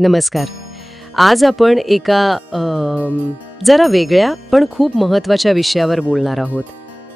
नमस्कार. आज आपण एका जरा वेगळ्या पण खूप महत्त्वाच्या विषयावर बोलणार आहोत.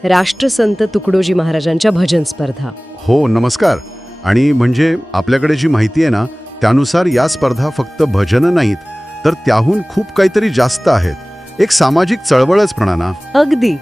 राष्ट्रसंत तुकडोजी महाराजांच्या भजन स्पर्धा. हो नमस्कार. आणि म्हणजे आपल्याकडे जी माहिती आहे ना त्यानुसार या स्पर्धा फक्त भजनं नाहीत तर त्याहून खूप काहीतरी जास्त आहेत. एक सामाजिक चळवळच म्हणा ना. अगदी.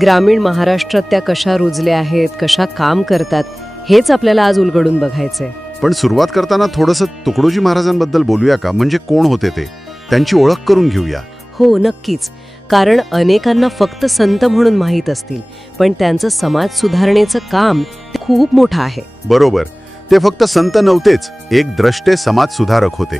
ग्रामीण महाराष्ट्रात त्या कशा रुजल्या आहेत कशा काम करतात हेच आपल्याला आज उलगडून बघायचंय. पण सुरुवात करताना थोडंसं तुकडोजी महाराजांबद्दल बोलूया का? म्हणजे कोण होते ते? त्यांची ओळख करून घेऊया. हो नक्कीच. कारण अनेकांना फक्त संत म्हणून माहीत असतील पण त्यांचं समाज सुधारणेचं काम खूप मोठं आहे. बरोबर. ते फक्त संत नव्हतेच एक द्रष्टे समाज सुधारक होते.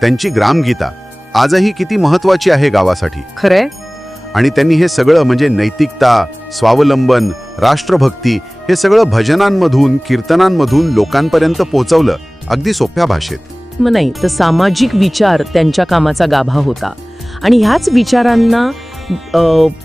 त्यांची ग्रामगीता आजही किती महत्वाची आहे गावासाठी? खरंय? आणि त्यांनी हे सगळं म्हणजे नैतिकता स्वावलंबन राष्ट्रभक्ती हे सगळं भजनांमधून कीर्तनांमधून लोकांपर्यंत पोहोचवलं अगदी सोप्या भाषेत. मग नाही तर सामाजिक विचार त्यांच्या कामाचा गाभा होता. आणि ह्याच विचारांना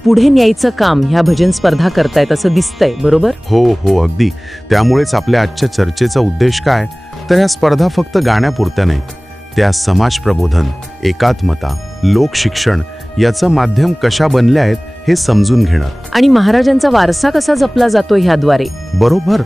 पुढे न्यायचं काम ह्या भजन स्पर्धा करतायत असं दिसतंय बरोबर? हो हो अगदी. त्यामुळेच आपल्या आजच्या चर्चेचा उद्देश काय? तर ह्या स्पर्धा फक्त गाण्यापुरत्या नाहीत. त्या समाज प्रबोधन एकात्मता लोकशिक्षण याचं माध्यम कशा बनल्या आहेत हे समजून घेणं आणि महाराजांचा वारसा कसा जपला जातो ह्याद्वारे? बरोबर.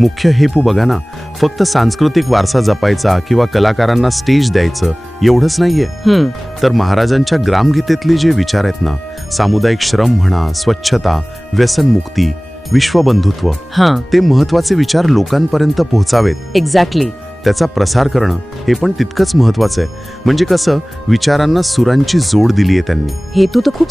मुख्य हेतू बघा ना. फक्त सांस्कृतिक वारसा जपायचा किंवा कलाकारांना स्टेज द्यायचं एवढंच नाहीये. हम्म तर महाराजांच्या ग्रामगीतेतले जे विचार आहेत ना सामुदायिक श्रम म्हणा स्वच्छता व्यसनमुक्ती विश्वबंधुत्व हां. ते महत्त्वाचे विचार लोकांपर्यंत पोहोचावेत. एक्झॅक्टली त्याचा प्रसार करणं हे पण तितकंच महत्वाचं आहे. म्हणजे कसं विचारांना सुरांची जोड दिली आहे त्यांनी. हेतू तर खूप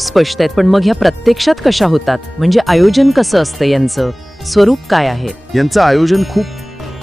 स्पष्ट आहेत पण मग ह्या प्रत्यक्षात कशा होतात? म्हणजे आयोजन कसं असतं यांचं? स्वरूप काय आहे? यांचं आयोजन खूप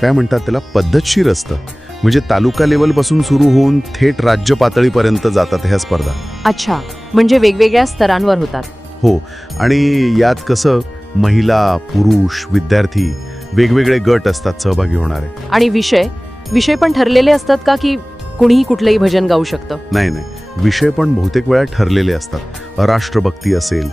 काय म्हणतात त्याला पद्धतशीर असतं. म्हणजे तालुका लेवलपासून सुरू होऊन थेट राज्य पातळीपर्यंत जातात ह्या स्पर्धा. अच्छा म्हणजे वेगवेगळ्या स्तरांवर होतात. हो आणि यात कसं महिला पुरुष विद्यार्थी वेगवेगळे गट असतात सहभागी होणारे. आणि विषय? विषय पण ठरलेले असतात का की कुणीही कुठलंही भजन गाऊ शकतं? नाही नाही. विषय पण बहुतेक वेळा ठरलेले असतात. राष्ट्रभक्ती असेल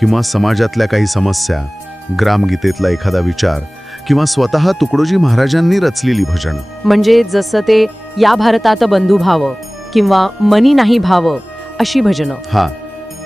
किंवा समाजातल्या काही समस्या ग्रामगीतेतला एखादा विचार किंवा स्वतः तुकडोजी महाराजांनी रचलेली भजनं. म्हणजे जसं ते या भारतात बंधुभाव किंवा मनी नाही भाव अशी भजनं. हा.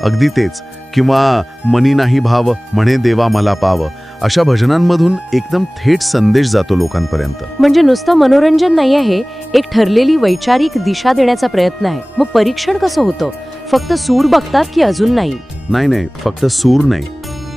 अगदी तेच. किंवा मनी नाही भाव म्हणे देवा मला पाव. अशा भजनांमधून एकदम थेट संदेश जातो लोकांपर्यंत. म्हणजे नुसतं मनोरंजन नाही आहे एक ठरलेली वैचारिक दिशा देण्याचा प्रयत्न आहे. मग परीक्षण कसं होतं? फक्त सूर बघतात की अजून नाही? नाही नाही फक्त सूर नाही.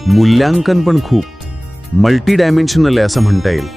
मूल्यांकन पण खूप. मल्टी डायमेन्शनल आहे असं म्हणता येईल.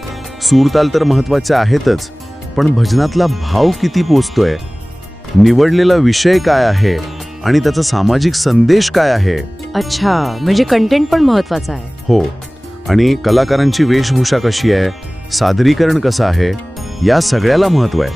सूरताल तर महत्त्वाचे आहेतच पण भजनातला भाव किती पोचतोय? निवडलेला विषय काय आहे? आणि त्याचा सामाजिक संदेश काय आहे? अच्छा म्हणजे कंटेंट पण महत्त्वाचा आहे. हो. आणि कलाकारांची वेशभूषा कशी आहे? सादरीकरण कसं आहे? या सगळ्याला महत्त्व आहे.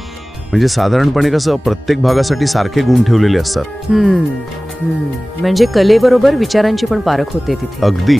म्हणजे साधारणपणे कसं प्रत्येक भागासाठी सारखे गुण ठेवलेले असतात. म्हणजे कलेबरोबर विचारांची पण पारख होते तिथे. अगदी.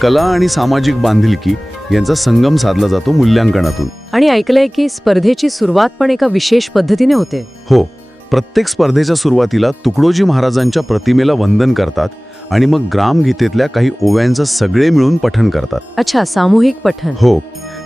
कला आणि सामाजिक बांधिलकी यांचा संगम साधला जातो मूल्यांकनातून. आणि ऐकलंय की स्पर्धेची सुरुवात पण एका विशेष पद्धतीने होते. हो. प्रत्येक स्पर्धेच्या सुरुवातीला तुकडोजी महाराजांच्या प्रतिमेला वंदन करतात आणि मग ग्रामगीतेतल्या काही ओव्यांचं सगळे मिळून पठण करतात. अच्छा सामूहिक पठण. हो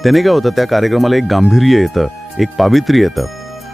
त्याने काय होतं त्या कार्यक्रमाला एक गांभीर्य येतं एक पावित्र्य येतं.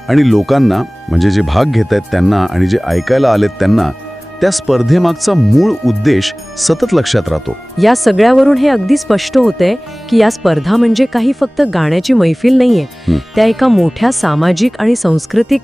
आणि लोकांना म्हणजे जे भाग घेत आहेत त्यांना आणि जे ऐकायला आलेत त्यांना त्या स्पर्धेमागचा मूळ उद्देश सतत लक्षात राहतो. या सगळ्यावरून हे अगदी स्पष्ट होतंय की या स्पर्धा म्हणजे काही फक्त गाण्याची मैफिल नाहीये. त्या एका मोठ्या सामाजिक आणि सांस्कृतिक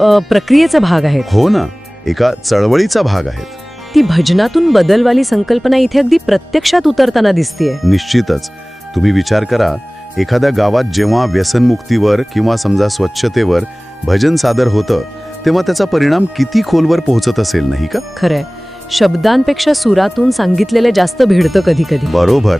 प्रक्रियेचा भाग आहेत. हो ना एका चळवळीचा भाग आहेत. ती भजनातून बदलवाली संकल्पना इथे अगदी प्रत्यक्षात उतरताना दिसतीये. निश्चितच. तुम्ही विचार करा एखाद्या गावात जेव्हा व्यसनमुक्तीवर किंवा समजा स्वच्छतेवर भजन सादर होतं तेव्हा त्याचा परिणाम किती खोलवर पोहोचत असेल नाही का? खरंय. शब्दांपेक्षा सुरातून सांगितलेलं जास्त भिडतं कधी कधी बरोबर.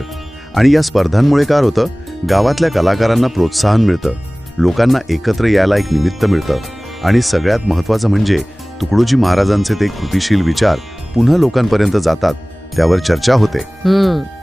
आणि या स्पर्धांमुळे काय होतं? गावातल्या कलाकारांना प्रोत्साहन मिळतं. लोकांना एकत्र यायला एक निमित्त मिळतं. आणि सगळ्यात महत्त्वाचं म्हणजे तुकडोजी महाराजांचे ते कृतिशील विचार पुन्हा लोकांपर्यंत जातात त्यावर चर्चा होते.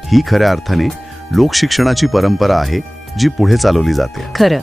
ही खऱ्या अर्थाने लोकशिक्षणाची परंपरा आहे जी पुढे चालवली जाते. खरं.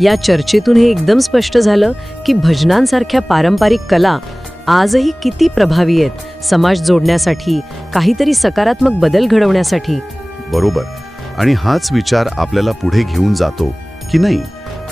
या चर्चेतून हे एकदम स्पष्ट झालं की भजनांसारख्या पारंपरिक कला आजही किती प्रभावी आहेत समाज जोडण्यासाठी काहीतरी सकारात्मक बदल घडवण्यासाठी. बरोबर. आणि हाच विचार आपल्याला पुढे घेऊन जातो की नाही?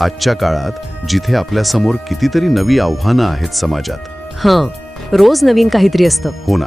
आजच्या काळात जिथे आपल्यासमोर कितीतरी नवी आव्हानं आहेत समाजात. हां रोज नवीन काहीतरी असतं. हो ना.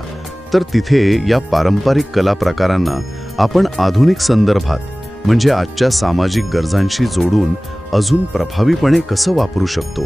तर तिथे या पारंपरिक कला प्रकारांना आपण आधुनिक संदर्भात म्हणजे आजच्या सामाजिक गरजांशी जोडून अजून प्रभावीपणे कसं वापरू शकतो?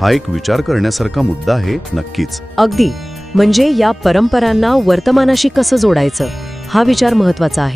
हा एक विचार करण्यासारखा मुद्दा आहे नक्कीच. अगदी. म्हणजे या परंपरांना वर्तमानाशी कसं जोडायचं? हा विचार महत्त्वाचा आहे.